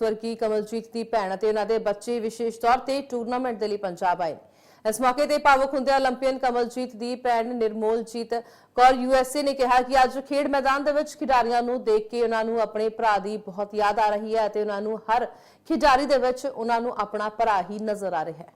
ਸਵਰਗੀ ਕਮਲਜੀਤ ਦੀ ਭੈਣ ਅਤੇ ਉਹਨਾਂ ਦੇ ਬੱਚੇ ਵਿਸ਼ੇਸ਼ ਤੌਰ ਤੇ ਟੂਰਨਾਮੈਂਟ ਦੇ ਲਈ ਪੰਜਾਬ ਆਏ ਇਸ ਮੌਕੇ ਤੇ ਭਾਵੁਕ ਹੁੰਦੇ 올림픽ਨ ਕਮਲਜੀਤ ਦੀ ਭੈਣ ਨਿਰਮੋਲਜੀਤ ਕੌਰ ਯੂਐਸਏ ਨੇ ਕਿਹਾ ਕਿ ਅੱਜ ਖੇਡ ਮੈਦਾਨ ਦੇ ਵਿੱਚ ਖਿਡਾਰੀਆਂ ਨੂੰ ਦੇਖ ਕੇ ਉਹਨਾਂ ਨੂੰ ਆਪਣੇ ਭਰਾ ਦੀ ਬਹੁਤ ਯਾਦ ਆ ਰਹੀ ਹੈ ਅਤੇ ਉਹਨਾਂ ਨੂੰ ਹਰ ਖਿਡਾਰੀ ਦੇ ਵਿੱਚ ਉਹਨਾਂ ਨੂੰ ਆਪਣਾ ਭਰਾ ਹੀ ਨਜ਼ਰ ਆ ਰਿਹਾ ਹੈ।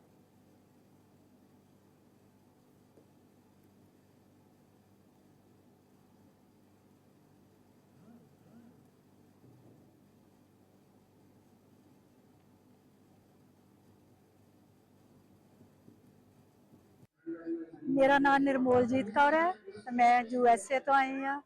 ਮੇਰਾ ਨਾਮ ਨਿਰਮੋਲਜੀਤ ਕੌਰ ਹੈ ਮੈਂ ਯੂ ਐਸ ਏ ਤੋਂ ਆਈ ਹਾਂ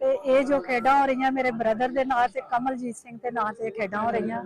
ਤੇ ਇਹ ਜੋ ਖੇਡਾਂ ਹੋ ਰਹੀਆਂ ਮੇਰੇ ਬ੍ਰਦਰ ਦੇ ਨਾਂ ਤੇ, ਕਮਲਜੀਤ ਸਿੰਘ ਦੇ ਨਾਂ ਤੇ ਖੇਡਾਂ ਹੋ ਰਹੀਆਂ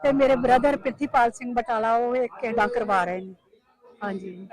ਤੇ ਮੇਰੇ ਬ੍ਰਦਰ ਪ੍ਰਿਥੀਪਾਲ ਸਿੰਘ ਬਟਾਲਾ, ਉਹ ਇਹ ਖੇਡਾਂ ਕਰਵਾ ਰਹੇ ਨੇ। ਹਾਂਜੀ।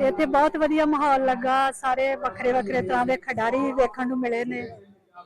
ਇੱਥੇ ਬਹੁਤ ਵਧੀਆ ਮਾਹੌਲ ਲੱਗਾ, ਸਾਰੇ ਵੱਖਰੇ ਵੱਖਰੇ ਤਰ੍ਹਾਂ ਦੇ ਖਿਡਾਰੀ ਵੇਖਣ ਨੂੰ ਮਿਲੇ ਨੇ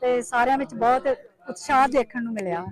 ਤੇ ਸਾਰਿਆਂ ਵਿੱਚ ਬਹੁਤ ਉਤਸ਼ਾਹ ਦੇਖਣ ਨੂੰ ਮਿਲਿਆ।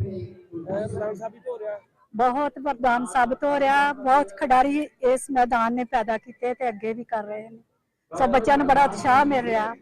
ਬਹੁਤ ਵਰਦਾਨ ਸਾਬਤ ਹੋ ਰਿਹਾ। ਬਹੁਤ ਖਿਡਾਰੀ ਇਸ ਮੈਦਾਨ ਨੇ ਪੈਦਾ ਕੀਤੇ ਤੇ ਅੱਗੇ ਵੀ ਕਰ ਰਹੇ ਨੇ। ਸੋ ਬੱਚਿਆਂ ਨੂੰ ਬੜਾ ਉਤਸ਼ਾਹ ਮਿਲ ਰਿਹਾ।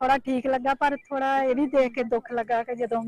ਥੋੜਾ ਠੀਕ ਲੱਗਾ, ਪਰ ਥੋੜਾ ਇਹ ਵੀ ਦੇਖ ਕੇ ਦੁੱਖ ਲੱਗਾ ਕਿ ਜਦੋਂ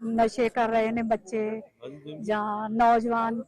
ਨਸ਼ੇ ਕਰ ਰਹੇ ਨੇ ਬੱਚੇ ਜਾਂ ਨੌਜਵਾਨ।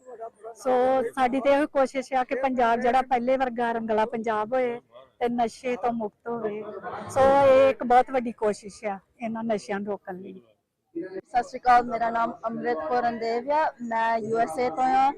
ਸੋ ਸਾਡੀ ਤੇ ਇਹ ਕੋਸ਼ਿਸ਼ ਆ ਕਿ ਪੰਜਾਬ ਜਿਹੜਾ ਪਹਿਲੇ ਵਰਗਾ ਰੰਗਲਾ ਪੰਜਾਬ ਹੋਏ ਤੇ ਨਸ਼ੇ ਤੋਂ ਮੁਕਤ ਹੋਵੇ। ਸੋ ਇਹ ਇੱਕ ਬਹੁਤ ਵੱਡੀ ਕੋਸ਼ਿਸ਼ ਆ ਇਹਨਾਂ ਨਸ਼ਿਆਂ ਨੂੰ ਰੋਕਣ ਲਈ। ਸਤਿ ਸ਼੍ਰੀ ਅਕਾਲ, ਮੇਰਾ ਨਾਮ ਅੰਮ੍ਰਿਤ ਕੌਰ ਅੰਦੇਵ ਆ। ਮੈਂ ਯੂ ਐਸ ਏ ਤੋਂ ਆ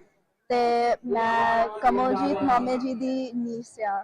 ਤੇ ਮੈਂ ਕਮਲਜੀਤ ਮਾਮੇ ਜੀ ਦੀ ਨੀਸ ਆ।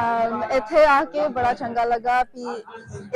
ਅਮ, ਇੱਥੇ ਆ ਕੇ ਬੜਾ ਚੰਗਾ ਲੱਗਾ ਕਿ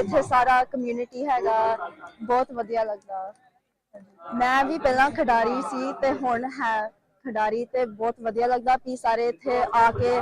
ਇੱਥੇ ਸਾਰਾ ਕਮਿਊਨਿਟੀ ਹੈਗਾ, ਬਹੁਤ ਵਧੀਆ ਲੱਗਾ। ਮੈਂ ਵੀ ਪਹਿਲਾਂ ਖਿਡਾਰੀ ਸੀ ਤੇ ਹੁਣ ਹੈ ਖਿਡਾਰੀ ਤੇ ਬਹੁਤ ਵਧੀਆ ਲੱਗਦਾ ਵੀ ਸਾਰੇ ਇੱਥੇ ਆ ਕੇ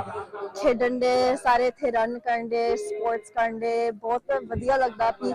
ਖੇਡਣ ਦੇ, ਸਾਰੇ ਇੱਥੇ ਰਨ ਕਰਨ ਦੇ ਸਪੋਰਟਸ ਕਰਨ ਦੇ, ਬਹੁਤ ਵਧੀਆ ਲੱਗਦਾ ਵੀ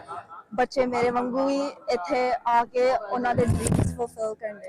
ਬੱਚੇ ਮੇਰੇ ਵਾਂਗੂ ਹੀ ਇੱਥੇ ਆ ਕੇ ਉਹਨਾਂ ਦੇ ਡ੍ਰੀਮਸ ਫੁਲਫਿਲ ਕਰਨ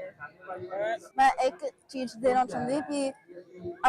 ਮੈਂ ਇੱਕ ਚੀਜ਼ ਦੇਣਾ ਚਾਹੁੰਦੀ ਕਿ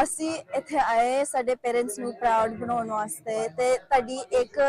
ਅਸੀਂ ਇੱਥੇ ਆਏ, ਸਾਡੇ ਪੇਰੈਂਟਸ ਨੂੰ ਪ੍ਰਾਊਡ ਬਣਾਉਣ ਵਾਸਤੇ ਤੇ ਤੁਹਾਡੀ ਇੱਕ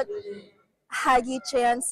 ਹੈਗੀ ਚਾਂਸ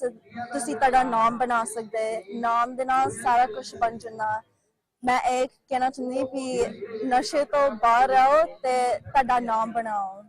ਤੁਸੀਂ ਤੁਹਾਡਾ ਨਾਮ ਬਣਾ ਸਕਦੇ, ਨਾਮ ਦੇ ਨਾਲ ਸਾਰਾ ਕੁਝ ਬਣ ਜਾਂਦਾ। ਮੈਂ ਇਹ ਕਹਿਣਾ ਚਾਹੁੰਦੀ ਵੀ ਨਸ਼ੇ ਤੋਂ ਬਾਹਰ ਰਹੋ ਤੇ ਤੁਹਾਡਾ ਨਾਮ ਬਣਾਓ।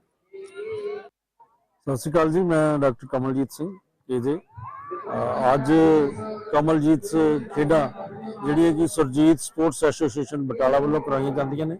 ਸਤਿ ਸ਼੍ਰੀ ਅਕਾਲ ਜੀ, ਮੈਂ ਡਾਕਟਰ ਕਮਲਜੀਤ ਸਿੰਘ ਕੇਜੇ ਅੱਜ ਕਮਲਜੀਤ ਖੇਡਾਂ, ਜਿਹੜੀਆਂ ਕਿ ਸੁਰਜੀਤ ਸਪੋਰਟਸ ਐਸੋਸੀਏਸ਼ਨ ਬਟਾਲਾ ਵੱਲੋਂ ਕਰਾਈਆਂ ਜਾਂਦੀਆਂ ਨੇ।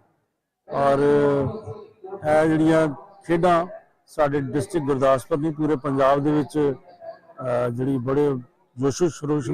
ਔਰ ਇਹ ਜਿਹੜੀਆਂ ਖੇਡਾਂ ਸਾਡੇ ਡਿਸਟ੍ਰਿਕਟ ਗੁਰਦਾਸਪੁਰ ਨਹੀਂ ਪੂਰੇ ਪੰਜਾਬ ਦੇ ਵਿੱਚ ਜਿਹੜੀ ਬੜੇ ਜੋਸ਼ੋ ਸ਼ਰੋਸ਼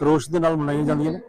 ਖਰੋਸ਼ ਦੇ ਨਾਲ ਮਨਾਈਆਂ ਜਾਂਦੀਆਂ ਨੇ।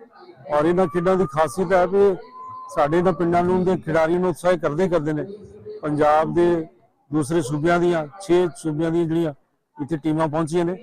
ਔਰ ਇਹਨਾਂ ਖੇਡਾਂ ਦੀ ਖਾਸੀਅਤ ਹੈ ਕਿ ਸਾਡੇ ਇਹਨਾਂ ਪਿੰਡਾਂ ਨੂੰ ਦੇ ਖਿਡਾਰੀਆਂ ਨੂੰ ਉਤਸ਼ਾਹਿਤ ਕਰਦੇ ਕਰਦੇ ਨੇ। ਪੰਜਾਬ ਦੇ ਦੂਸਰੇ ਸੂਬਿਆਂ ਦੀਆਂ 6 ਸੂਬਿਆਂ ਦੀਆਂ ਜਿਹੜੀਆਂ ਇੱਥੇ ਟੀਮਾਂ ਪਹੁੰਚੀਆਂ ਨੇ।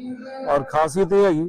ਔਰ ਖਾਸੀਅਤ ਇਹ ਹੈਗੀ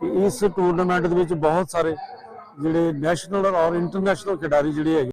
ਕਿ ਇਸ ਟੂਰਨਾਮੈਂਟ ਦੇ ਵਿੱਚ ਬਹੁਤ ਸਾਰੇ ਜਿਹੜੇ ਨੈਸ਼ਨਲ ਔਰ ਇੰਟਰਨੈਸ਼ਨਲ ਖਿਡਾਰੀ ਜਿਹੜੇ ਹੈਗੇ